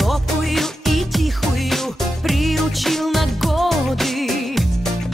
робкую и тихую Приручил на годы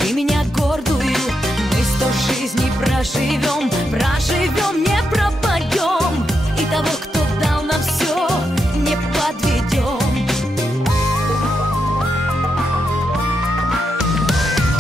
Ты меня гордую Мы сто жизней проживем Проживем, не пропадем. И того, кто дал нам все Не подведем.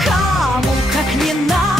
Кому, как не нам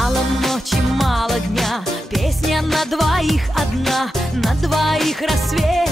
Мало ночи, мало дня, песня на двоих одна, на двоих рассвет.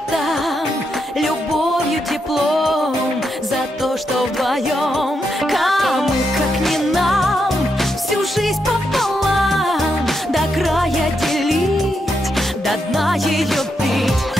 там любовью, теплом За то, что вдвоем. Кому, как не нам Всю жизнь пополам До края делить, до дна ее пить.